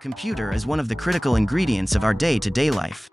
Computer is one of the critical ingredients of our day-to-day life.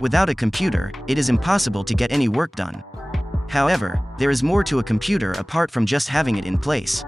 Without a computer, it is impossible to get any work done. However, there is more to a computer apart from just having it in place.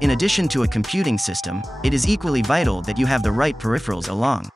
In addition to a computing system, it is equally vital that you have the right peripherals along.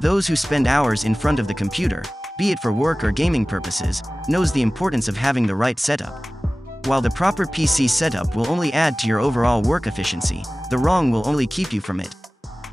Those who spend hours in front of the computer, be it for work or gaming purposes, knows the importance of having the right setup. While the proper PC setup will only add to your overall work efficiency, the wrong will only keep you from it.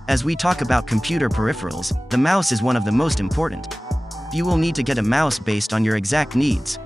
As we talk about computer peripherals, the mouse is one of the most important. You will need to get a mouse based on your exact needs.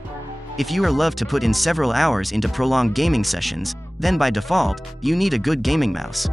If you are love to put in several hours into prolonged gaming sessions, then by default, you need a good gaming mouse.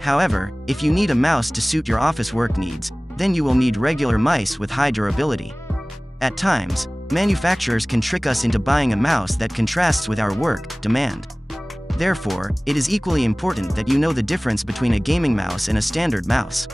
However, if you need a mouse to suit your office work needs, then you will need regular mice with high durability. At times, manufacturers can trick us into buying a mouse that contrasts with our work demand. Therefore, it is equally important that you know the difference between a gaming mouse and a standard mouse.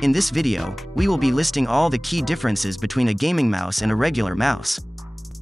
In this video, we will be listing all the key differences between a gaming mouse and a regular mouse.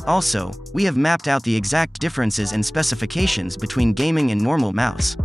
Also, we have mapped out the exact differences and specifications between gaming and normal mouse.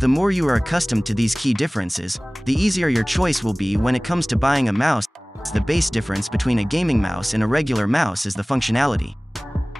The more you are accustomed to these key differences, the easier your choice will be when it comes to buying a mouse. The base difference between a gaming mouse and a regular mouse is the functionality.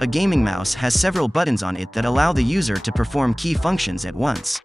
A gaming mouse has several buttons on it that allow the user to perform key functions at once.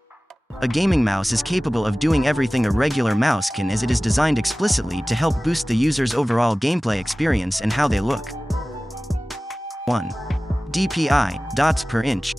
A gaming mouse is capable of doing everything a regular mouse can as it is designed explicitly to help boost the user's overall gameplay experience and how they look. 1. DPI, dots per inch.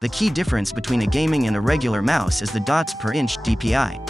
The key difference between a gaming and a regular mouse is the dots per inch DPI.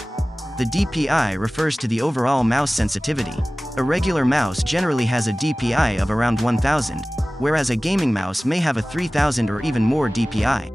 The DPI refers to the overall mouse sensitivity. A regular mouse generally has a DPI of around 1000, whereas a gaming mouse may have a 3000 or even more DPI.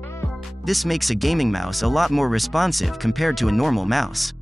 This makes a gaming mouse a lot more responsive compared to a normal mouse.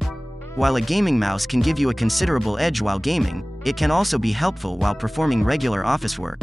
While a gaming mouse can give you a considerable edge while gaming, it can also be helpful while performing regular office work.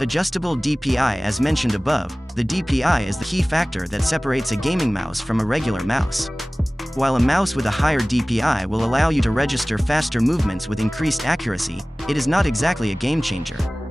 Adjustable DPI As mentioned above, the DPI is the key factor that separates a gaming mouse from a regular mouse. While a mouse with a higher DPI will allow you to register faster movements with increased accuracy, it is not exactly a game changer.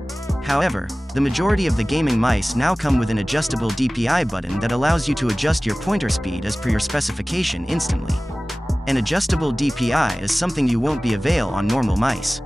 However, the majority of the gaming mice now come with an adjustable DPI button that allows you to adjust your pointer speed as per your specification instantly. An adjustable DPI is something you won't be avail on normal mice.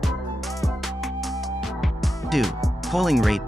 2. Polling rate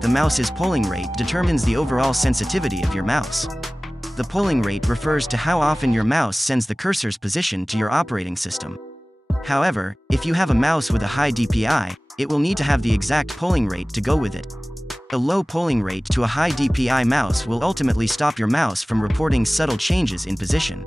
The mouse's polling rate determines the overall sensitivity of your mouse. The polling rate refers to how often your mouse sends the cursor's position to your operating system. However, if you have a mouse with a high DPI, it will need to have the exact polling rate to go with it. A low polling rate to a high DPI mouse will ultimately stop your mouse from reporting subtle changes in position.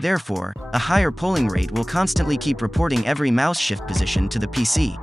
Therefore, a higher polling rate will constantly keep reporting every mouse shift position to the PC.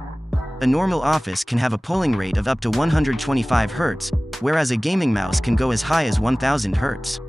A normal office can have a polling rate of up to 125 Hz, whereas a gaming mouse can go as high as 1000 Hz.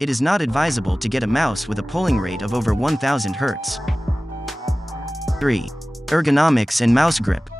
It is not advisable to get a mouse with a polling rate of over 1000 Hz. 3. Ergonomics and mouse grip.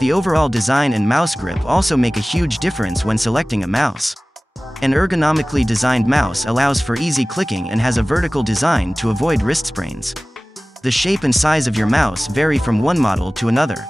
The overall design and mouse grip also make a huge difference when selecting a mouse. An ergonomically designed mouse allows for easy clicking and has a vertical design to avoid wrist sprains. The shape and size of your mouse vary from one model to another.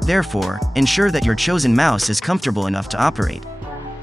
Therefore, ensure that your chosen mouse is comfortable enough to operate.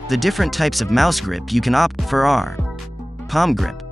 The different types of mouse grip you can opt for are Palm grip.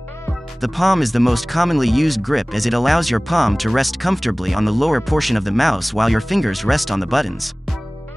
The palm is the most commonly used grip as it allows your palm to rest comfortably on the lower portion of the mouse while your fingers rest on the buttons.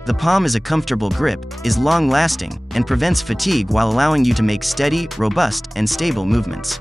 The palm is a comfortable grip, is long-lasting, and prevents fatigue while allowing you to make steady, robust, and stable movements.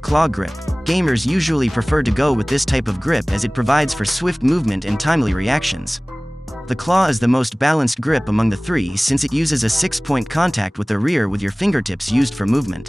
Claw grip. Gamers usually prefer to go with this type of grip as it provides for swift movement and timely reactions. The claw is the most balanced grip among the three since it uses a six-point contact with the rear with your fingertips used for movement.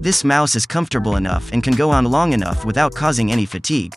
This mouse is comfortable enough and can go on long enough without causing any fatigue.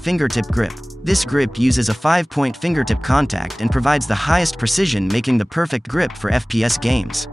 Fingertip grip. This grip uses a 5-point fingertip contact and provides the highest precision making the perfect grip for FPS games.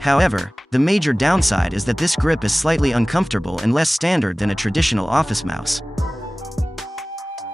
However, the major downside is that this grip is slightly uncomfortable and less standard than a traditional office mouse.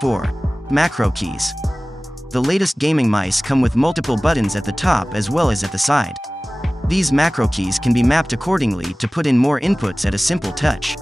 4. Macro keys. The latest gaming mice come with multiple buttons at the top as well as at the side. These macro keys can be mapped accordingly to put in more inputs at a simple touch.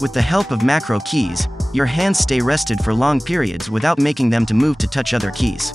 With the help of macro keys, your hands stay rested for long periods without making them to move to touch other keys.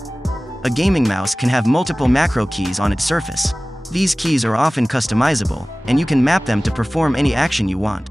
A gaming mouse can have multiple macro keys on its surface. These keys are often customizable, and you can map them to perform any action you want.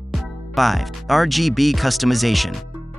5. RGB customization.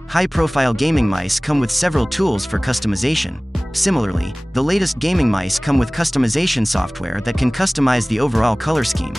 High-profile gaming mice come with several tools for customization. Similarly, the latest gaming mice come with customization software that can customize the overall color scheme.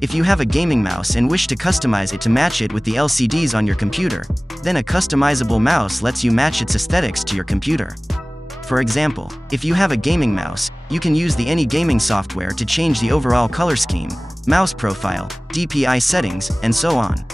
If you have a gaming mouse and wish to customize it to match it with the LCDs on your computer, then a customizable mouse lets you match its aesthetics to your computer. For example, if you have a gaming mouse, you can use the Any Gaming software to change the overall color scheme, mouse profile, DPI settings, and so on.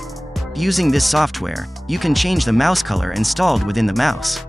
Using this software, you can change the mouse color installed within the mouse.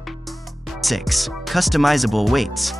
6. Customizable weights.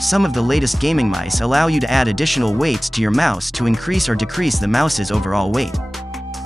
Some of the latest gaming mice allow you to add additional weights to your mouse to increase or decrease the mouse's overall weight.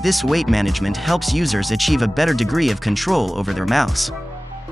This weight management helps users achieve a better degree of control over their mouse.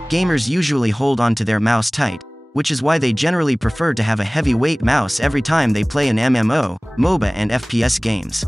Gamers usually hold onto their mouse tight, which is why they generally prefer to have a heavy-weight mouse every time they play an MMO, MOBA and FPS games.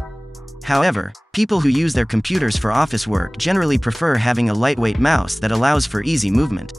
However, people who use their computers for office work generally prefer having a lightweight mouse that allows for easy movement.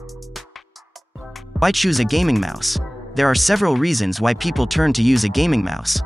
Why choose a gaming mouse? There are several reasons why people turn to use a gaming mouse.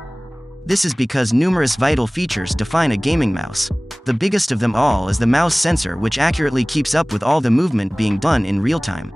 This is because numerous vital features define a gaming mouse. The biggest of them all is the mouse sensor which accurately keeps up with all the movement being done in real time.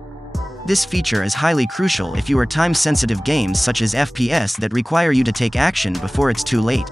This feature is highly crucial if you are time-sensitive games such as FPS that require you to take action before it's too late.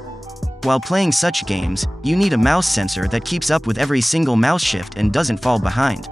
While playing such games, you need a mouse sensor that keeps up with every single mouse shift and doesn't fall behind.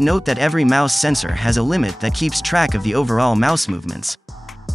Note that every mouse sensor has a limit that keeps track of the overall mouse movements.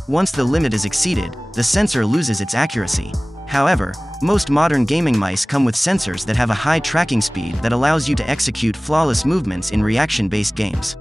Once the limit is exceeded, the sensor loses its accuracy. However, most modern gaming mice come with sensors that have a high tracking speed that allows you to execute flawless movements in reaction-based games.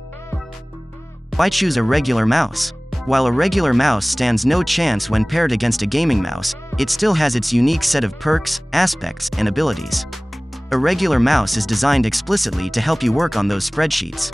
Why choose a regular mouse? While a regular mouse stands no chance when paired against a gaming mouse, it still has its unique set of perks, aspects, and abilities. A regular mouse is designed explicitly to help you work on those spreadsheets.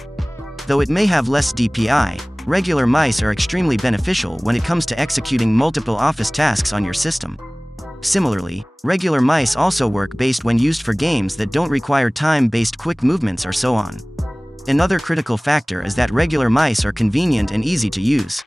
Though it may have less DPI, regular mice are extremely beneficial when it comes to executing multiple office tasks on your system. Similarly, regular mice also work based when used for games that don't require time-based quick movements or so on. Another critical factor is that regular mice are convenient and easy to use.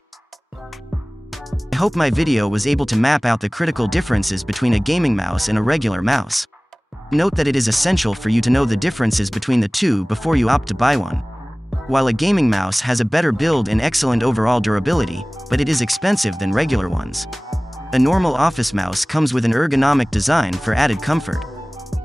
I hope my video was able to map out the critical differences between a gaming mouse and a regular mouse. Note that it is essential for you to know the differences between the two before you opt to buy one. While a gaming mouse has a better build and excellent overall durability, but it is expensive than regular ones. A normal office mouse comes with an ergonomic design for added comfort.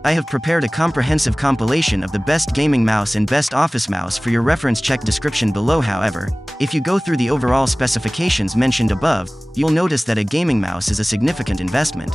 I have prepared a comprehensive compilation of the best gaming mouse and best office mouse for your reference check description below however, if you go through the overall specifications mentioned above, you'll notice that a gaming mouse is a significant investment.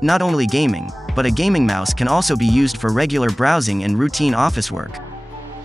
Not only gaming, but a gaming mouse can also be used for regular browsing and routine office work.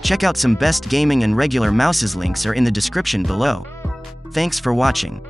Check out some best gaming and regular mouses links are in the description below. Thanks for watching.